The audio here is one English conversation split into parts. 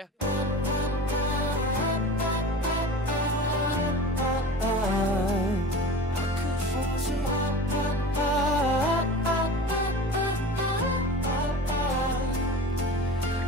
Yeah.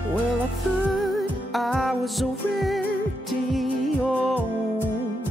Well, I thought I was already home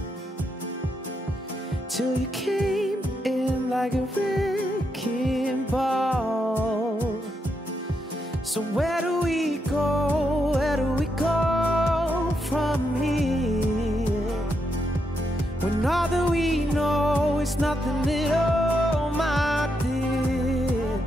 till you came in like a wrecking ball. So where do we go? That we know is nothing at all, my dear.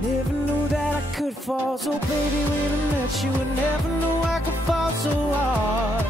Never knew that I could fall so baby when I met you. I never knew I could fall so hard.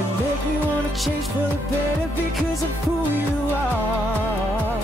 It make me wanna change for the better because of who you are.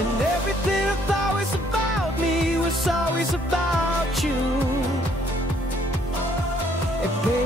And everything I thought was about me was always about you. And baby,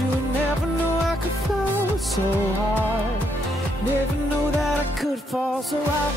you, never knew I could fall so hard. Never knew that I could fall so hard.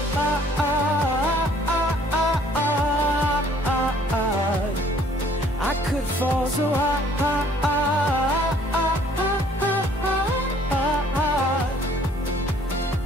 I could fall so hard.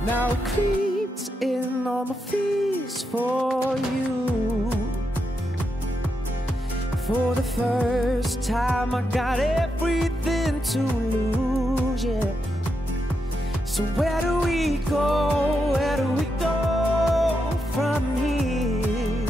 Now it creeps in on my feast for you. For the first time, I got everything to lose, yeah. So where do we go? Where do we go from here?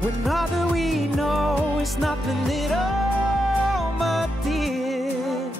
When all that we know is nothing at all, my dear.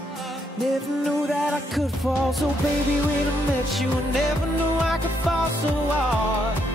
Never knew that I could fall so baby when I met you. I never knew I could fall so hard.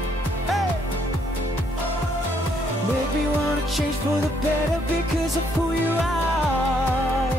Change for the better because of who you are.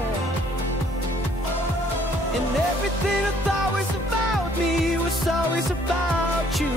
And everything I thought was about me was always about you.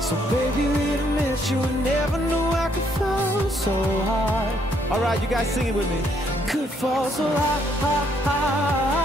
So baby, I met you, I never knew I could fall so hard. All right, you guys sing it with me. Could fall so hard. Yeah.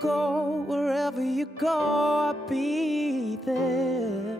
Go, wherever you go, I'll be there.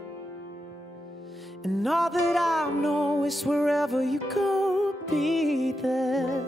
And all that I know is wherever you go, I'll be there.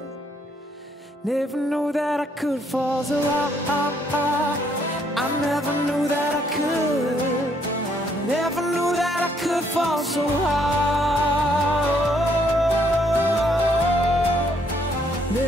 Never knew that I could fall so high. I never knew that I could. Never knew that I could fall so high.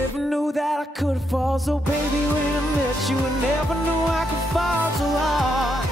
Never knew that I could fall so baby when I met you. I never knew I could fall so hard.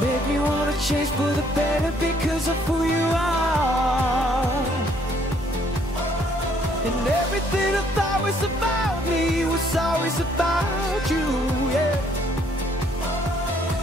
Make me wanna change for the better because of who you are. And everything I thought was about me was always about you, yeah.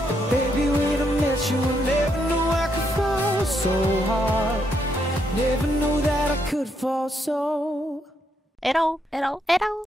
And baby, when I met you, I never knew I could fall so hard. Never knew could fall so. It all. It all. It all.